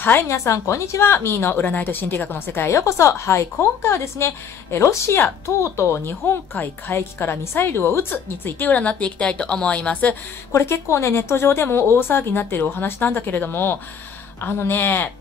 はい、皆さん、こんにちは。ミーの占いと心理学の世界へようこそ。はい、今回はですね、ロシア、とうとう日本海海域からミサイルを撃つについて占っていきたいと思います。これ結構ね、ネット上でも大騒ぎになってるお話なんだけれども、あのね、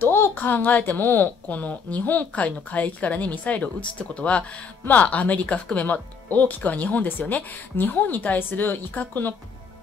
どう考えても、この日本海の海域からね、ミサイルを撃つってことは、まあ、アメリカ含め、まあ、大きくは日本ですよね。日本に対する威嚇の、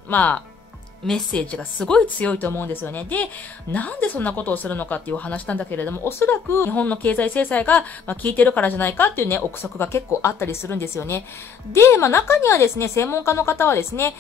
まあ、メッセージがすごい強いと思うんですよね。で、なんでそんなことをするのかっていうお話なんだけれども、おそらく日本の経済制裁が、ま、効いてるからじゃないかっていうね、憶測が結構あったりするんですよね。で、まあ中にはですね、専門家の方はですね、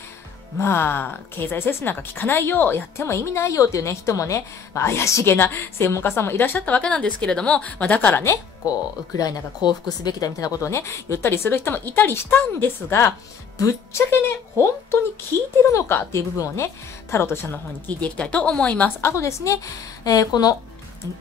まあ、経済制裁なんか効かないよ、やっても意味ないよっていうね、人もね、まあ、怪しげな専門家さんもいらっしゃったわけなんですけれども、まあ、だからね、こう、ウクライナが降伏すべきだみたいなことをね、言ったりする人もいたりしたんですが、ぶっちゃけね、本当に効いてるのかっていう部分をね、タロット社の方に聞いていきたいと思います。あとですね、えー、この、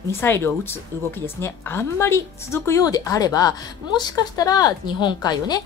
ミサイルを撃つ動きですね、あんまり続くようであれば、もしかしたら日本海をね、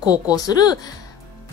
航行する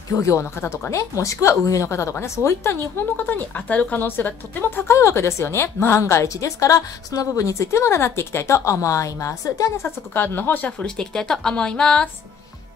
漁業の方とかね、もしくは運営の方とかね、そういった日本の方に当たる可能性がとても高いわけですよね。万が一ですから、その部分についても占っていきたいと思います。ではね、早速カードの方シャッフルしていきたいと思います。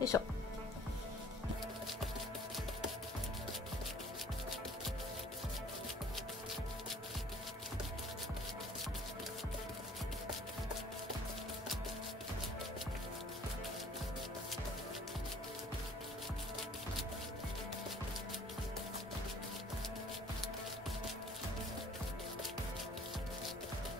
よいしょ。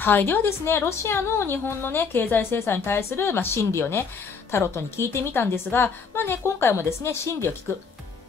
はい。ではですね、ロシアの日本のね、経済制裁に対する、まあ、心理をね、タロットに聞いてみたんですが、まあね、今回もですね、心理を聞く、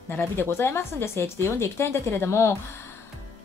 並びでございますんで、政治で読んでいきたいんだけれども、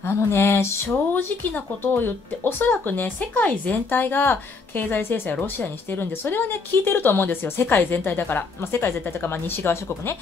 あのね、正直なことを言って、おそらくね、世界全体が経済制裁をロシアにしてるんで、それはね、聞いてると思うんですよ。世界全体だから。まあ、世界全体とか、まあ、西側諸国ね。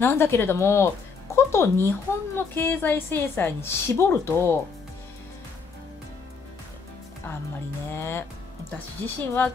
なんだけれども、こと日本の経済制裁に絞ると、あんまりね私自身は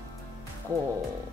こ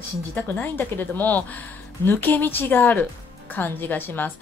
う信じたくないんだけれども抜け道がある感じがします。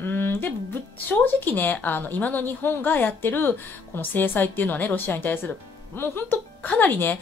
うんで、正直ね、あの、今の日本がやってる、この制裁っていうのはね、ロシアに対する、もうほんとかなりね、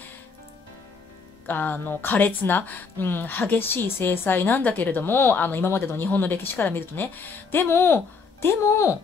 あの、苛烈な、うん、激しい制裁なんだけれども、あの、今までの日本の歴史から見るとね。でも、でも、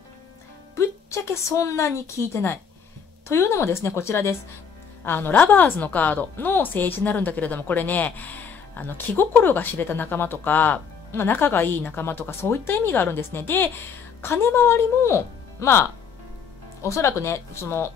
ぶっちゃけそんなに効いてない。というのもですね、こちらです。あの、ラバーズのカードの政治になるんだけれども、これね、あの、気心が知れた仲間とか、まあ、仲がいい仲間とか、そういった意味があるんですね。で、金回りも、まあ、おそらくね、その、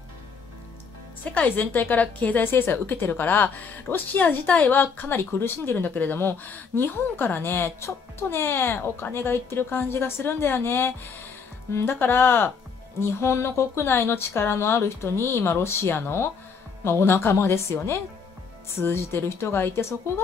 世界全体から経済制裁を受けてるから、ロシア自体はかなり苦しんでるんだけれども、日本からね、ちょっとね、お金がいってる感じがするんだよね。んだから、日本の国内の力のある人に、まあ、ロシアの、まあ、お仲間ですよね。通じてる人がいて、そこが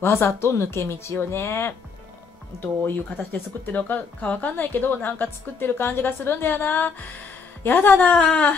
わざと抜け道をね、どういう形で作ってるかかわかんないけど、なんか作ってる感じがするんだよな。やだな。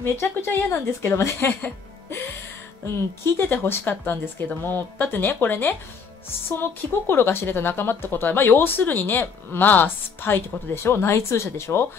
めちゃくちゃ嫌なんですけどもね。うん、聞いてて欲しかったんですけども、だってね、これね、その気心が知れた仲間ってことは、まあ、要するにね、まあ、スパイってことでしょ？内通者でしょ？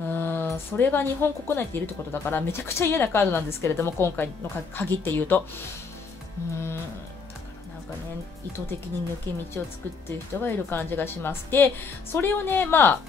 うーん、それが日本国内っているってことだから、めちゃくちゃ嫌なカードなんですけれども、今回の限って言うと。うん、だからなんかね、意図的に抜け道を作ってる人がいる感じがします。で、それをね、まあ、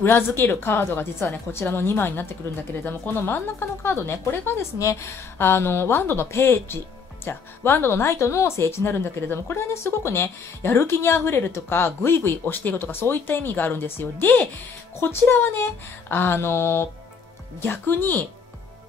裏付けるカードが実はね、こちらの2枚になってくるんだけれども、この真ん中のカードね、これがですね、あの、ワンドのページじゃあ、ワンドのナイトの聖地になるんだけれども、これはね、すごくね、やる気に溢れるとか、ぐいぐい押していくとか、そういった意味があるんですよ。で、こちらはね、あの、逆に、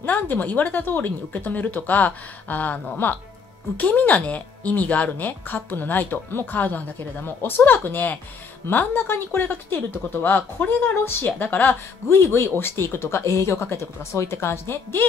何でも言われた通りに受け止めるとか、あの、まあ、受け身なね、意味があるね、カップのナイトのカードなんだけれども、おそらくね、真ん中にこれが来ているってことは、これがロシア。だから、ぐいぐい押していくとか、営業かけていくとか、そういった感じね。で、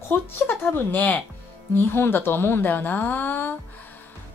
こっちが多分ね、日本だと思うんだよな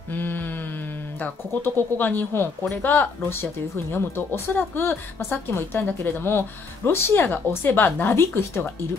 うーん、だからこことここが日本、これがロシアというふうに読むと、おそらく、まあ、さっきも言ったんだけれども、ロシアが押せばなびく人がいるっ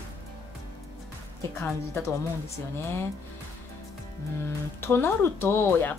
て感じだと思うんですよね。うんとなると、やっ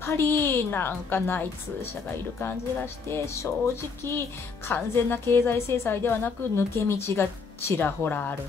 ぱりなんか内通者がいる感じがして、正直完全な経済制裁ではなく抜け道がちらほらある。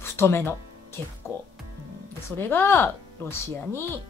太めの結構。でそれがロシアに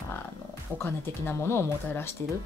あのお金的なものをもたらしてる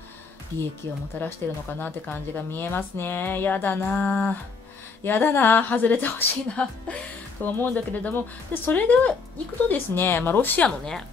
利益をもたらしてるのかなって感じが見えますね。やだな。やだな。外れてほしいな。と思うんだけれども。でそれでいくとですね、まあ、ロシアのね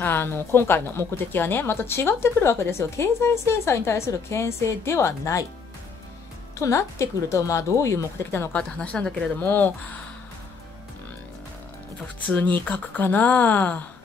あの今回の目的はねまた違ってくるわけですよ。経済制裁に対する牽制ではない。となってくると、まあ、どういう目的なのかって話なんだけれども、普通に威嚇かな。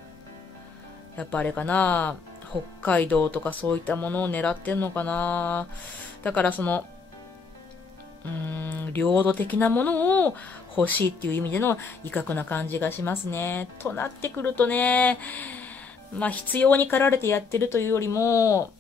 やっぱあれかな。北海道とかそういったものを狙ってんのかな。だからその、うーん、領土的なものを欲しいっていう意味での威嚇な感じがしますね。となってくるとね、まあ必要に駆られてやってるというよりも、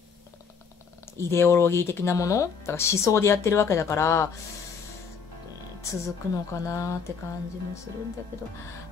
イデオロギー的なものだから思想でやってるわけだから、続くのかなって感じもするんだけど、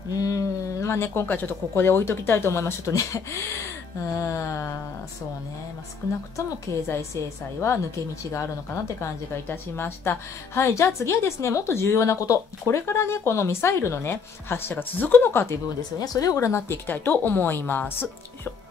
うーん、まあね、今回ちょっとここで置いときたいと思います。ちょっとね うーん、そうね、まあ、少なくとも経済制裁は抜け道があるのかなって感じがいたしました。はい、じゃあ次はですね、もっと重要なこと。これからね、このミサイルのね、発射が続くのかっていう部分ですよね。それを占っていきたいと思います。よいしょ。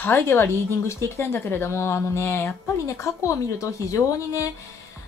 はい、ではリーディングしていきたいんだけれども、あのね、やっぱりね、過去を見ると非常にね、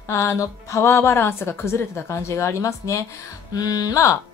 あの、パワーバランスが崩れてた感じがありますね。うん、まあ、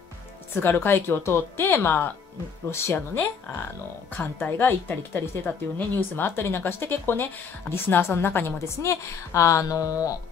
津軽海峡を通って、まあ、ロシアのね、あの、艦隊が行ったり来たりしてたっていうね、ニュースもあったりなんかして結構ね、リスナーさんの中にもですね、あの、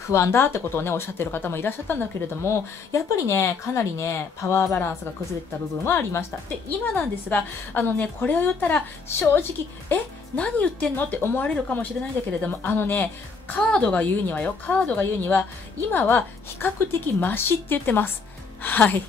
不安だってことをね、おっしゃってる方もいらっしゃったんだけれども、やっぱりね、かなりね、パワーバランスが崩れてた部分はありました。で、今なんですが、あのね、これを言ったら、正直、え何言ってんのって思われるかもしれないんだけれども、あのね、カードが言うにはよ、カードが言うには、今は比較的マシって言ってます。はい。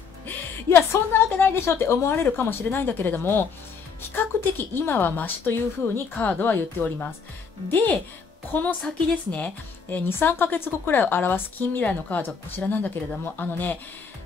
いや、そんなわけないでしょって思われるかもしれないんだけれども、比較的今はマシという風にカードは言っております。で、この先ですね、え2、3ヶ月後くらいを表す近未来のカードがこちらなんだけれども、あのね、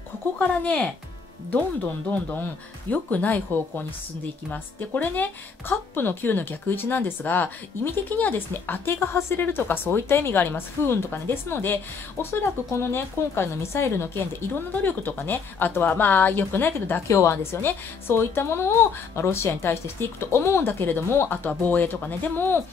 ここからね、どんどんどんどん良くない方向に進んでいきます。で、これね、カップの9の逆位置なんですが、意味的にはですね、当てが外れるとかそういった意味があります。不運とかね。ですので、おそらくこのね、今回のミサイルの件でいろんな努力とかね、あとはまあ、良くないけど妥協案ですよね。そういったものを、まロシアに対してしていくと思うんだけれども、あとは防衛とかね。でも、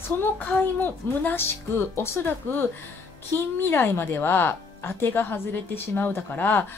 その買いも虚しく、おそらく近未来までは当てが外れてしまうだから、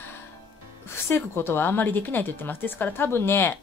防ぐことはあんまりできないと言ってます。ですから多分ね、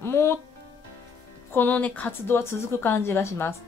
もう、このね、活動は続く感じがします。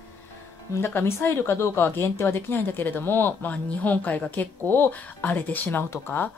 だからミサイルかどうかは限定はできないんだけれども、まあ日本海が結構荒れてしまうとか、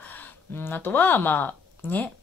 うん、あとはまあね、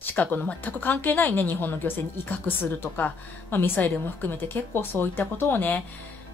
近くの全く関係ないね、日本の漁船に威嚇するとか、まあ、ミサイルも含めて結構そういったことをね、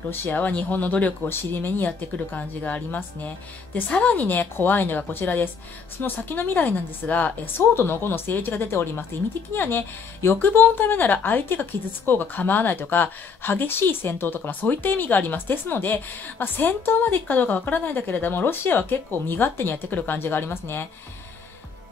ロシアは日本の努力を尻目にやってくる感じがありますね。で、さらにね、怖いのがこちらです。その先の未来なんですが、えソードの5の政治が出ております。意味的にはね、欲望のためなら相手が傷つこうが構わないとか、激しい戦闘とか、まあ、そういった意味があります。ですので、まあ、戦闘まで行くかどうかわからないんだけれども、ロシアは結構身勝手にやってくる感じがありますね。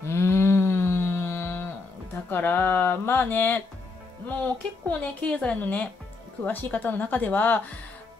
うーん。だから、まあね、もう結構ね、経済のね、詳しい方の中では、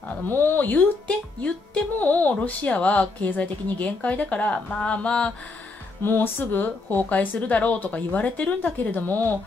あの、もう言って、言っても、ロシアは経済的に限界だから、まあまあ、もうすぐ崩壊するだろうとか言われてるんだけれども、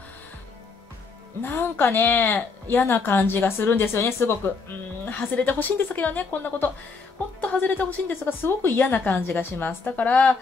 なんかね、嫌な感じがするんですよね、すごく。うん、外れてほしいんですけどね、こんなこと。ほんと外れてほしいんですが、すごく嫌な感じがします。だから、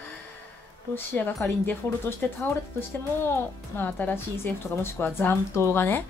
ロシアが仮にデフォルトして倒れたとしても、まあ、新しい政府とかもしくは残党がね、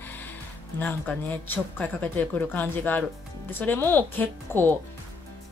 なんかね、ちょっかいかけてくる感じがある。で、それも結構、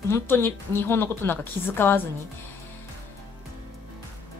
本当に日本のことなんか気遣わずに、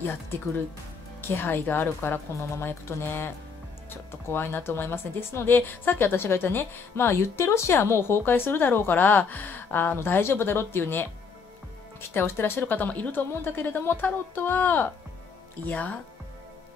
やってくる気配があるから、このまま行くとね、ちょっと怖いなと思いますね。ですので、さっき私が言ったね、まあ言ってロシアはもう崩壊するだろうから、あの、大丈夫だろうっていうね、期待をしてらっしゃる方もいると思うんだけれども、タロットは、いや、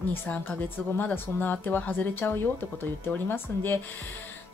2、3ヶ月後まだそんな当ては外れちゃうよってことを言っておりますんで、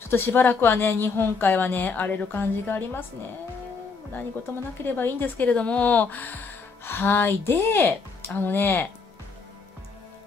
ちょっとしばらくはね、日本海はね、荒れる感じがありますね。何事もなければいいんですけれども、はい。で、あのね、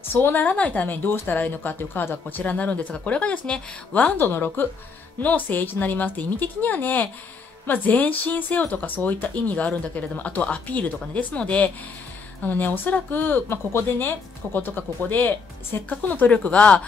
そうならないためにどうしたらいいのかっていうカードはこちらになるんですが、これがですね、ワンドの6の政治になりますって。意味的にはね、まあ、前進せよとかそういった意味があるんだけれども、あとはアピールとかね、ですので、あのね、おそらく、まあ、ここでね、こことかここで、せっかくの努力が、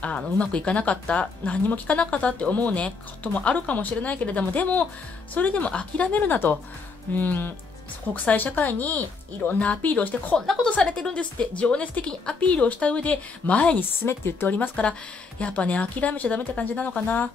あの、うまくいかなかった、何も聞かなかったって思うね、こともあるかもしれないけれども、でも、それでも諦めるなと。うん、国際社会にいろんなアピールをして、こんなことされてるんですって、情熱的にアピールをした上で、前に進めって言っておりますから、やっぱね、諦めちゃダメって感じなのかな。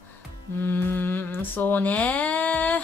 うーん、そうね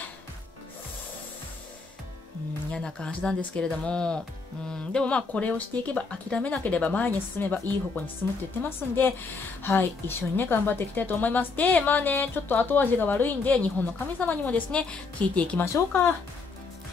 うん、嫌な感じなんですけれども、うん、でもまあこれをしていけば諦めなければ前に進めばいい方向に進むって言ってますんで、はい、一緒にね、頑張っていきたいと思います。で、まあね、ちょっと後味が悪いんで、日本の神様にもですね、聞いていきましょうか。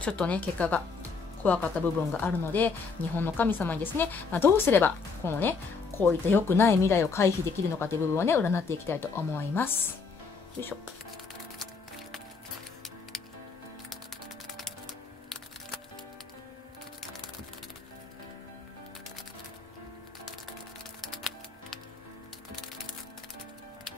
ちょっとね、結果が怖かった部分があるので、日本の神様にですね、まあ、どうすれば、このね、こういった良くない未来を回避できるのかという部分をね、占っていきたいと思います。よいしょ。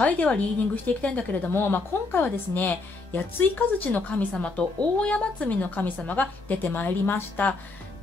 はい、ではリーディングしていきたいんだけれども、まあ、今回はですね、八井和地の神様と大山積の神様が出てまいりました。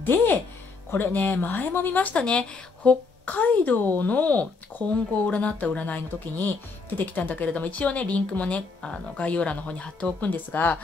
で、これね、前も見ましたね。北海道の今後を占った占いの時に出てきたんだけれども、一応ね、リンクもね、あの、概要欄の方に貼っておくんですが、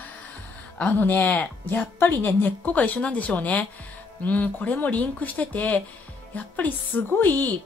あのね、やっぱりね、根っこが一緒なんでしょうね。うん、これもリンクしてて、やっぱりすごい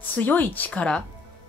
強い力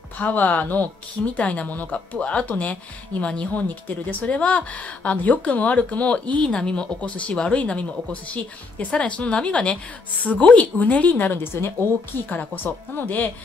パワーの木みたいなものがブワーっとね、今日本に来てる。で、それは、あの、良くも悪くもいい波も起こすし、悪い波も起こすし、で、さらにその波がね、すごいうねりになるんですよね。大きいからこそ。なので、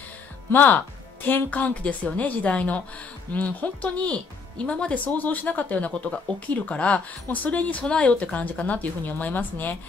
まあ、転換期ですよね、時代の。うん、本当に、今まで想像しなかったようなことが起きるから、もうそれに備えようって感じかなというふうに思いますね。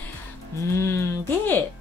うーん、で、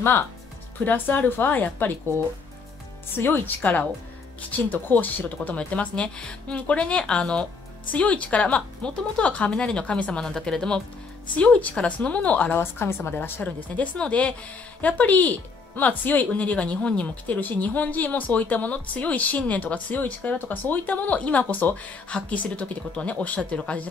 まあ、プラスアルファ、やっぱりこう、強い力をきちんと行使しろってことも言ってますね。うん、これね、あの、強い力、まあ、もともとは雷の神様なんだけれども、強い力そのものを表す神様でいらっしゃるんですね。ですので、やっぱり、まあ強いうねりが日本にも来てるし、日本人もそういったもの、強い信念とか強い力とかそういったものを今こそ発揮するときってことをね、おっしゃってる感じ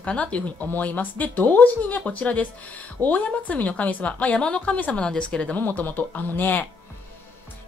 かなというふうに思います。で、同時にね、こちらです。大山積の神様、まあ山の神様なんですけれども、もともと、あのね、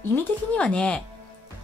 意味的にはね、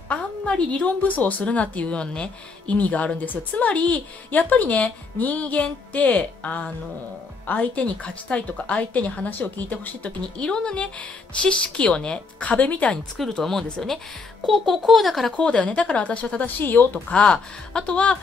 あんまり理論武装するなっていうようなね、意味があるんですよ。つまり、やっぱりね、人間って、あの、相手に勝ちたいとか、相手に話を聞いてほしいときに、いろんなね、知識をね、壁みたいに作ると思うんですよね。こう、こう、こうだからこうだよね。だから私は正しいよとか、あとは、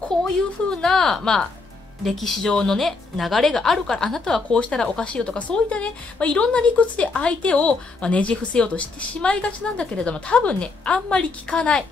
こういう風な、まあ、歴史上のね、流れがあるから、あなたはこうしたらおかしいよとか、そういったね、まあ、いろんな理屈で相手を、まあ、ねじ伏せようとしてしまいがちなんだけれども、多分ね、あんまり聞かない。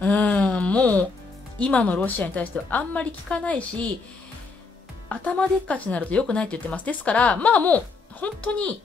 うーん、もう、今のロシアに対してはあんまり聞かないし、頭でっかちになると良くないって言ってます。ですから、まあもう、本当に、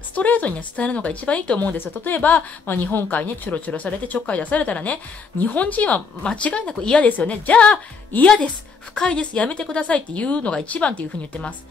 ストレートにね、伝えるのが一番いいと思うんですよ。例えば、まあ、日本海ね、チョロチョロされてちょっかい出されたらね、日本人は間違いなく嫌ですよね。じゃあ、嫌です。不快です。やめてくださいっていうのが一番っていうふうに言ってます。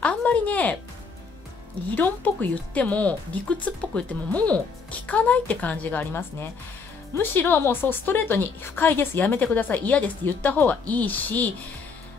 あんまりね、理論っぽく言っても、理屈っぽく言っても、もう聞かないって感じがありますね。むしろもうそうストレートに不快です、やめてください、嫌ですって言った方がいいし、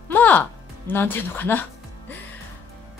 まあ、なんていうのかな。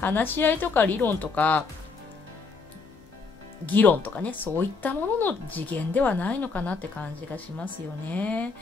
話し合いとか理論とか、議論とかね、そういったものの次元ではないのかなって感じがしますよね。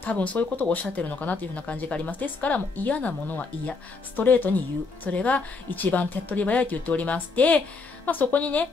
多分そういうことをおっしゃってるのかなというふうな感じがあります。ですからもう嫌なものは嫌。ストレートに言う。それが一番手っ取り早いと言っておりまして、まあ、そこにね、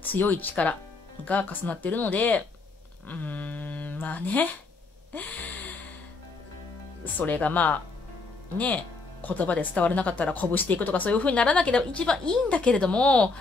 強い力が重なってるので、うーん、まあね。それがまあ、ね、言葉で伝わらなかったら鼓舞していくとかそういう風にならなければ一番いいんだけれども、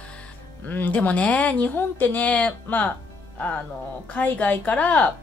うん、でもね、日本ってね、まあ、あの、海外から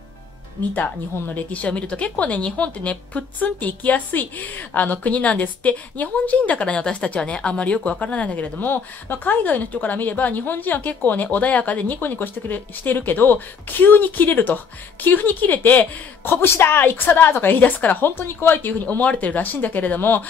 見た日本の歴史を見ると結構ね、日本ってね、プッツンって行きやすい、あの、国なんですって。日本人だからね、私たちはね、あんまりよくわからないんだけれども、まあ、海外の人から見れば、日本人は結構ね、穏やかでニコニコしてくれ、してるけど、急に切れると。急に切れて、拳だ戦だとか言い出すから、本当に怖いっていう風に思われてるらしいんだけれども、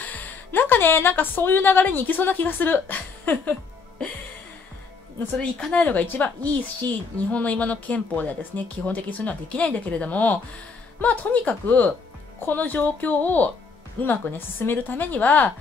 なんかね、なんかそういう流れに行きそうな気がする。それ行かないのが一番いいし、日本の今の憲法ではですね、基本的にそういうのはできないんだけれども、まあとにかく、この状況をうまくね、進めるためには、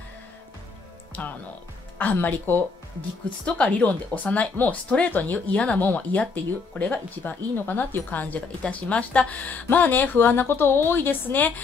あの、あんまりこう、理屈とか理論で押さない。もうストレートに嫌なもんは嫌っていう。これが一番いいのかなっていう感じがいたしました。まあね、不安なこと多いですね。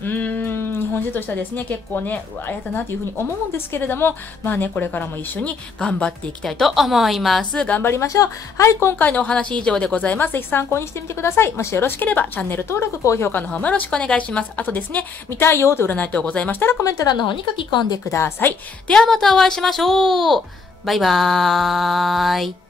うーん、日本人としてはですね、結構ね、うわ、やだなというふうに思うんですけれども、まあね、これからも一緒に頑張っていきたいと思います。頑張りましょう。はい、今回のお話以上でございます。ぜひ参考にしてみてください。もしよろしければ、チャンネル登録、高評価の方もよろしくお願いします。あとですね、見たいよと占いとございましたら、コメント欄の方に書き込んでください。ではまたお会いしましょう。バイバーイ。